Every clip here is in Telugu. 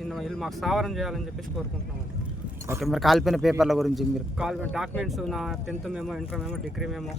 చిన్న ఇల్లు మాకు సావరం చేయాలని చెప్పేసి కోరుకుంటున్నాం ఓకే మరి కాలిపోయిన పేపర్ల గురించి మీరు కాల్ డాక్యుమెంట్స్ నా tenth memo inter memo degree memo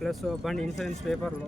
plus బండి ఇన్సూరెన్స్ పేపర్లు.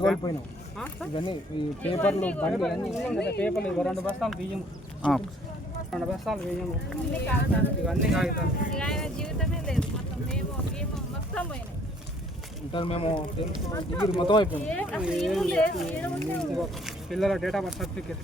కోల్పోయినావు ఆ? ఇవన్నీ ఈ పేపర్లు బండి పేపర్లు రెండు బస్తాలు బియ్యం రెండు బస్తాలు బియ్యం ఇవన్నీ కాగితాలు. ఇంటర్ మేము డిగ్రీ మొత్తం అయిపోయింది. పిల్లల డేట్ ఆఫ్ బర్త్ సర్టిఫికేట్.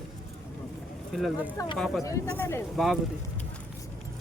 పిల్లలది పాపది బాబుది.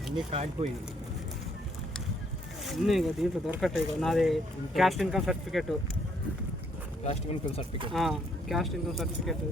అన్నీ కాలిపోయింది అన్నీ ఇగో దీంట్లో దొరకట్టాయి ఇగో నాది caste income certificate. Last income certificate. Caste income certificate.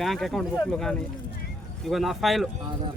Bank account బుక్లు కానీ ఇగో నా ఫైల్.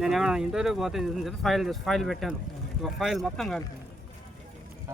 నేను ఏమైనా ఇంటర్వ్యూ పోతే చూసిన చెప్పి ఫైల్ చేసి ఫైల్ పెట్టాను. ఇగో ఫైల్ మొత్తం కలిపి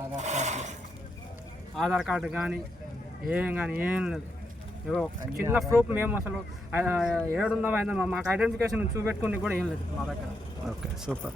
ఆధార్ కార్డు. ఆధార్ కార్డు కానీ ఏం కానీ ఏం లేదు. చిన్న ప్రూఫ్ మేము అసలు ఆ, మాకు ఐడెంటిఫికేషన్ చూపెట్టుకుని కూడా ఏం లేదు మా దగ్గర. Okay super.